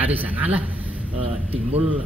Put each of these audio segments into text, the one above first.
Dari sanalah eh, timbul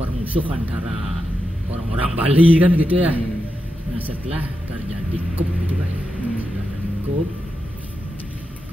permusuhan antara orang-orang Bali kan gitu ya. Hmm. Nah setelah terjadi kup pak ya. Hmm. Kup,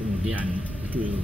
kemudian itu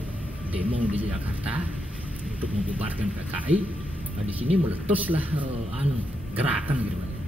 demo di Jakarta untuk membubarkan PKI. Nah, di sini meletuslah eh, anu gerakan gitu pak. ya.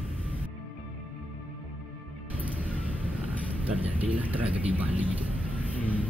Nah, terjadilah tragedi Bali gitu.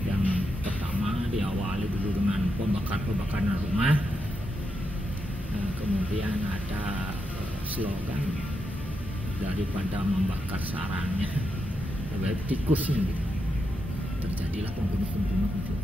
Yang pertama diawali dulu dengan pembakar-pembakaran rumah. Nah, kemudian ada eh, slogan daripada membakar sarangnya lebih tikusnya gitu. Terjadilah pembunuh-pembunuh itu.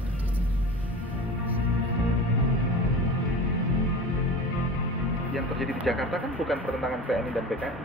yang terjadi di Jakarta kan bukan pertentangan PNI dan PKI,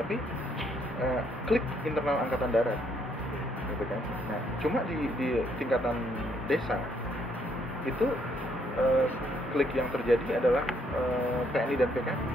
tapi eh, klik internal angkatan darat, gitu kan. Nah, cuma di, di tingkatan desa itu eh, klik yang terjadi adalah eh, PNI dan PKI.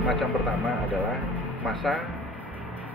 Macam pertama adalah masa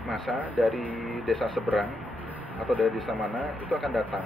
masa dari desa seberang atau dari desa mana itu akan datang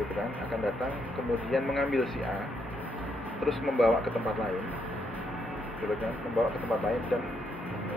gitu kan akan datang kemudian mengambil si A terus membawa ke tempat lain. Gitu membawa ke tempat lain dan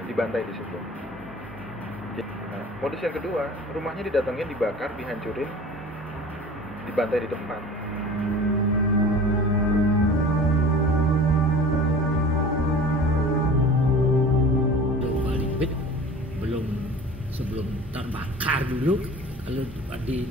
dibantai di situ. Nah, modus yang kedua rumahnya didatengin dibakar dihancurin dibantai di tempat. Belum sebelum terbakar dulu kalau di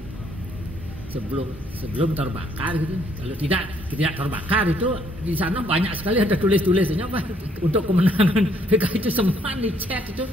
sebelum sebelum terbakar gitu. Kalau tidak tidak terbakar itu di sana banyak sekali ada tulis-tulisnya apa untuk kemenangan. PKI itu semua dicet itu.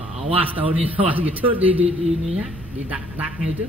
Awas tahun ini awas gitu di, di, di ininya di dak-daknya itu.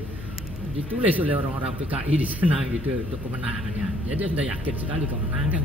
Ditulis oleh orang-orang PKI di sana gitu untuk kemenangannya. Jadi sudah yakin sekali kemenangan.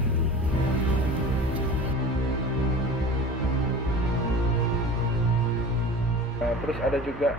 Nah, terus ada juga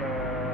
eh,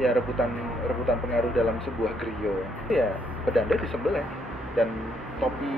ya rebutan rebutan pengaruh dalam sebuah griyo. Ya, pedanda disembelih dan topi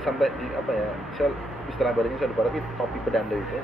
sampai di apa ya? Saya istilah badannya saya lupa tapi topi pedanda itu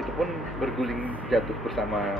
itu pun berguling jatuh bersama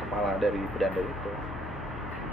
kepala dari pedanda itu.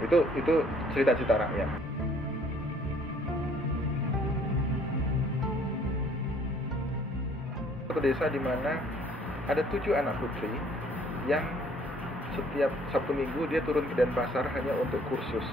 Itu itu cerita-cerita rakyat. Satu desa di mana ada tujuh anak putri yang setiap Sabtu Minggu dia turun ke Denpasar hanya untuk kursus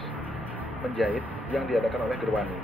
menjahit yang diadakan oleh Gerwani.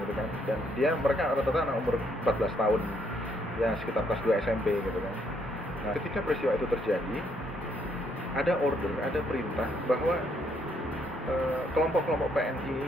Gitu kan. Dan dia mereka rata-rata anak umur 14 tahun ya sekitar kelas 2 SMP gitu kan. Nah, ketika peristiwa itu terjadi ada order, ada perintah bahwa eh, kelompok-kelompok PNI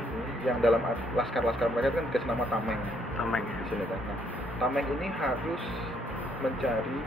yang dalam ar- laskar-laskar mereka itu kan dikasih nama tameng Tameng. di sini kan. Nah, tameng ini harus mencari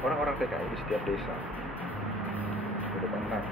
orang-orang PKI di setiap desa. Gitu kan. Nah,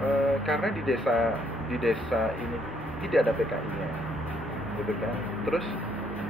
eh, karena di desa di desa ini tidak ada PKI-nya, gitu kan. Terus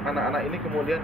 anak-anak ini kemudian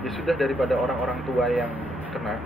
ya sudah daripada orang-orang tua yang kena,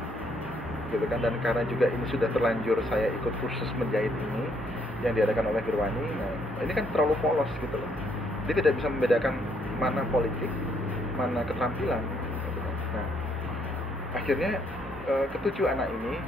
gitu kan. Dan karena juga ini sudah terlanjur saya ikut kursus menjahit ini yang diadakan oleh Gerwani. Nah, ini kan terlalu polos gitu loh. Dia tidak bisa membedakan mana politik, mana keterampilan. gitu kan. Nah, akhirnya eh, ketujuh anak ini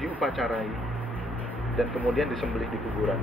diupacarai dan kemudian disembelih di kuburan.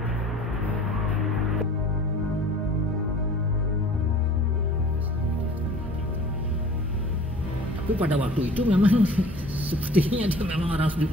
Tapi pada waktu itu memang sepertinya dia memang harus di,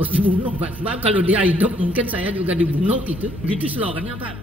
harus dibunuh Pak. Sebab kalau dia hidup mungkin saya juga dibunuh gitu. Begitu slogannya Pak.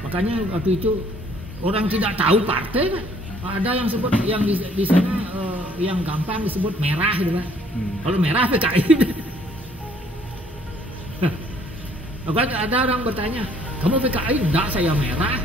Makanya waktu itu orang tidak tahu partai Pak. Ada yang sebut yang di, di sana eh, yang gampang disebut merah gitu Pak. Hmm. Kalau merah PKI. Maka ada orang bertanya, kamu PKI? Enggak, saya merah.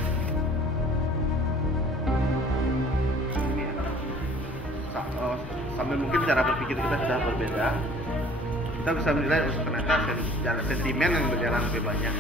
sa- sambil mungkin cara berpikir kita sudah berbeda. Kita bisa menilai oh ternyata sentimen yang berjalan lebih banyak.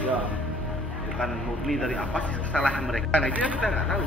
Bukan murni dari apa sih kesalahan mereka. Nah itu yang kita nggak tahu